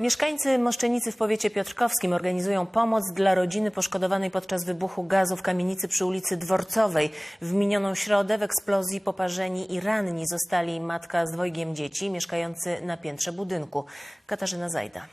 Mieszkańcy Moszczenicy w powiecie piotrkowskim organizują pomoc dla rodziny poszkodowanej podczas wybuchu gazu w kamienicy przy ulicy Dworcowej. W minioną środę w eksplozji poparzeni i ranni zostali matka z dwojgiem dzieci mieszkający na piętrze budynku. Katarzyna Zajda.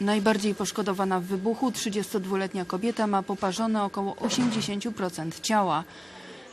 Najbardziej poszkodowana w wybuchu 32-letnia kobieta ma poparzone około 80% ciała.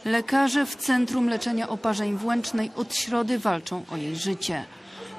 Lekarze w Centrum Leczenia Oparzeń Włęcznej od środy walczą o jej życie.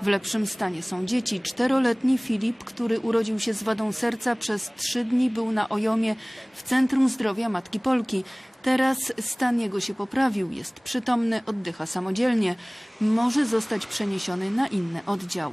W lepszym stanie są dzieci. Czteroletni Filip, który urodził się z wadą serca, przez trzy dni był na ojomie w Centrum Zdrowia Matki Polki. Teraz stan jego się poprawił, jest przytomny, oddycha samodzielnie. Może zostać przeniesiony na inny oddział.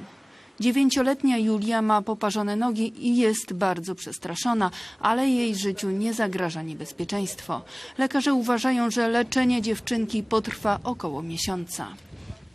Dziewięcioletnia Julia ma poparzone nogi i jest bardzo przestraszona, ale jej życiu nie zagraża niebezpieczeństwo. Lekarze uważają, że leczenie dziewczynki potrwa około miesiąca.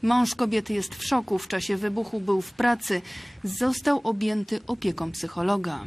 Mąż kobiety jest w szoku. W czasie wybuchu był w pracy. Został objęty opieką psychologa.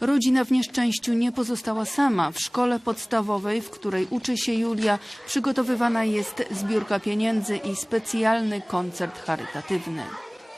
Rodzina w nieszczęściu nie pozostała sama. W szkole podstawowej, w której uczy się Julia, przygotowywana jest zbiórka pieniędzy i specjalny koncert charytatywny.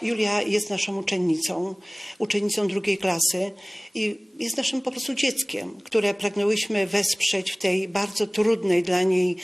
Julia jest naszą uczennicą, uczennicą drugiej klasy i jest naszym po prostu dzieckiem, które pragnęłyśmy wesprzeć w tej bardzo trudnej dla niej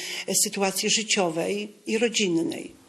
sytuacji życiowej i rodzinnej.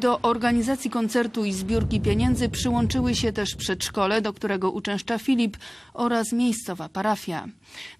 Do organizacji koncertu i zbiórki pieniędzy przyłączyły się też przedszkole, do którego uczęszcza Filip oraz miejscowa parafia.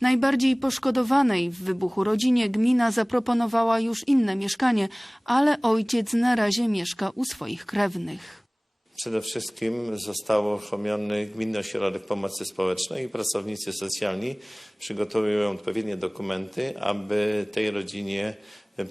Najbardziej poszkodowanej w wybuchu rodzinie gmina zaproponowała już inne mieszkanie, ale ojciec na razie mieszka u swoich krewnych. Przede wszystkim został uruchomiony Gminny Ośrodek Pomocy Społecznej i pracownicy socjalni przygotowują odpowiednie dokumenty, aby tej rodzinie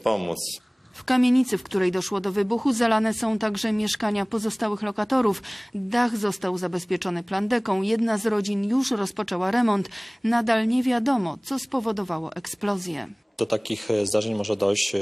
pomóc. W kamienicy, w której doszło do wybuchu, zalane są także mieszkania pozostałych lokatorów. Dach został zabezpieczony plandeką. Jedna z rodzin już rozpoczęła remont. Nadal nie wiadomo, co spowodowało eksplozję. Do takich e, zdarzeń może dojść e,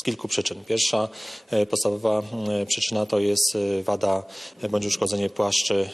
z kilku przyczyn. Pierwsza e, podstawowa przyczyna to jest wada bądź uszkodzenie płaszczy,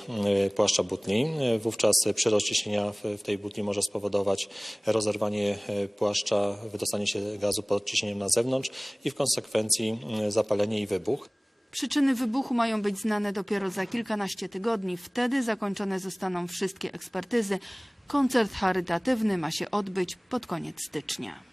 płaszcza butni. Wówczas przyrost ciśnienia w, tej butni może spowodować rozerwanie płaszcza, wydostanie się gazu pod ciśnieniem na zewnątrz i w konsekwencji zapalenie i wybuch. Przyczyny wybuchu mają być znane dopiero za kilkanaście tygodni. Wtedy zakończone zostaną wszystkie ekspertyzy. Koncert charytatywny ma się odbyć pod koniec stycznia.